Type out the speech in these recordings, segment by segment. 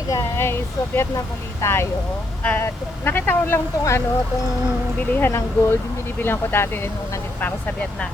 Hi guys, so Vietnam ulit tayo. At nakita ko lang tong ano, tong bilihan ng gold. Yung binibilang ko dati nung nandito pa ako sa Vietnam.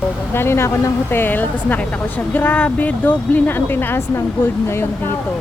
So, galing na ako ng hotel, tapos nakita ko siya. Grabe, doble na ang tinaas ng gold ngayon dito.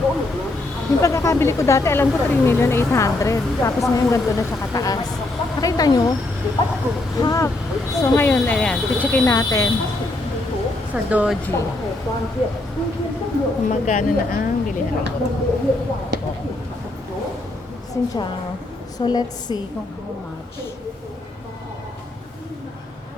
Yung pagkakabili ko dati, alam ko 3 million 800. Tapos ngayon ganito na sa kataas. Nakita nyo? Ha. So ngayon, ayan, checkin natin sa Doji. Magkano na ang bilihan gold. Sinchang. So let's see kung how much.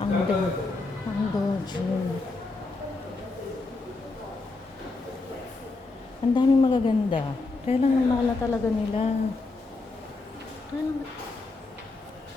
Ang do ang Doji. Ang daming magaganda. Kaya lang ang mahal na talaga nila.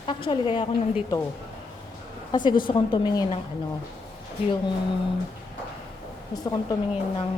Actually, kaya ako nandito. Kasi gusto kong tumingin ng ano, yung gusto kong tumingin ng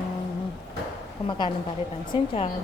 kung magkano ang palitan. Sincha,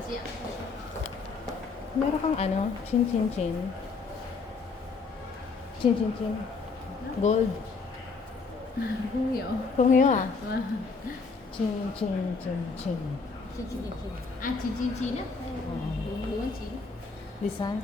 meron kang ano, chin chin chin. Chin chin chin. Gold. Kung yun ah. Chin chin chin chin. chín chín à chín chín chín á bốn bốn chín This one.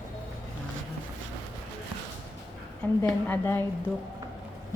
And then Aday Duk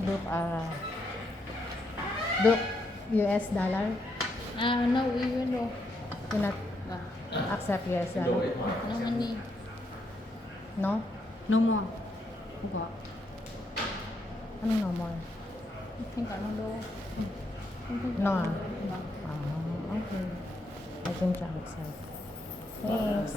Duk uh Duk US dollar. à no even đâu Do not accept US dollar. no money No? no more có Anong no more? bằng đô không thanh No ah. vâng Ah, okay. I can try accept. Thanks.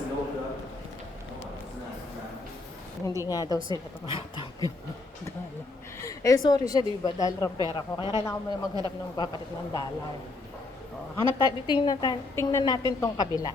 Hindi nga daw sila tumatawag. dollar. eh, sorry siya, di ba? Dollar ang pera ko. Kaya kailangan mo na maghanap ng papalit ng dollar. Oh, hanap tayo, tingnan, tingnan natin tong kabila.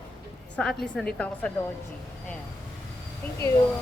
So, at least nandito ako sa Doji. Ayan. Thank you.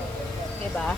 Diba?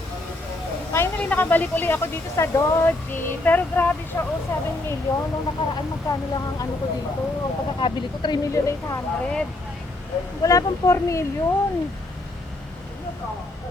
Finally, nakabalik uli ako dito sa Doji. Pero grabe siya, oh, 7 million. Nung nakaraan, magkano lang ang ano ko dito. Ang pagkakabili ko, 3 million 800. Wala pang 4 million.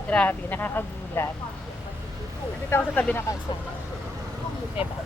Grabe, nakakagulat. Nandito ako sa tabi ng kalsada. Diba?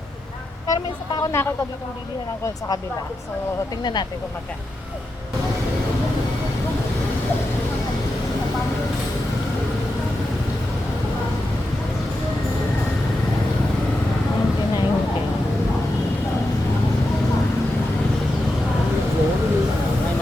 Pero isa pa ako nakakag itong bili ng gold sa kabila. So, tingnan natin kung magkano.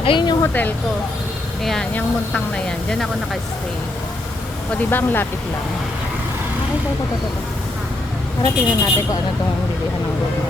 Ayun yung hotel ko. Ayan, yung muntang na yan. Diyan ako nakastay. O di ba ang lapit lang? Ay, ito, ito, ito, ito. Para tingnan natin kung ano itong bilihan ng natin.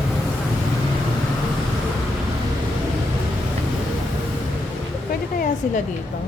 Pwede kaya sila dito?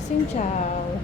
Xin chào.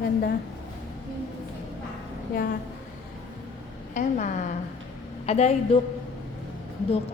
Ganda. Yeah. Emma. Aday Duk. Duk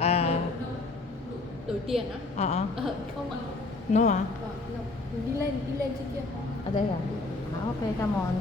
tiền á À à. ờ không ạ No ah. Lên đi lên trên kia Aday ah. Ah, okay, come on.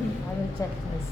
I will check this.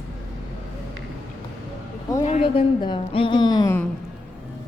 Oh, ang gaganda. Mm-mm.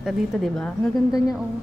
Ta dito, di ba? Ang gaganda niya, oh.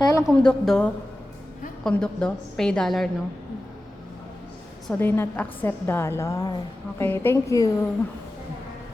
Kaya lang kung dukdo, pay dollar, no? So, they not accept dollar. Okay, thank you.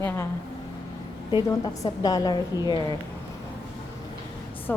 Yeah. They don't accept dollar here. So,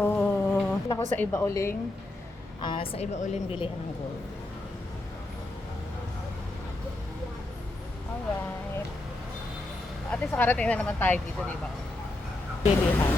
ako sa iba uling, ah, sa iba uling bilihan ng gold. Alright. At least nakarating na naman tayo dito, di ba? Bilihan.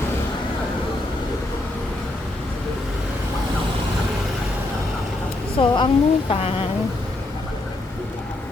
So, ang mungkang,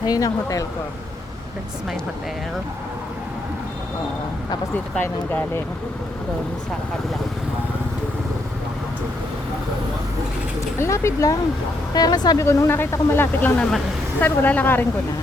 ayun ang hotel ko. That's my hotel. Oo. Tapos dito tayo nang galing. Doon sa kabila. Ang lapit lang. Kaya nga sabi ko, nung nakita ko malapit lang naman, sabi ko, lalakarin ko na.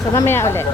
So, mamaya ulit.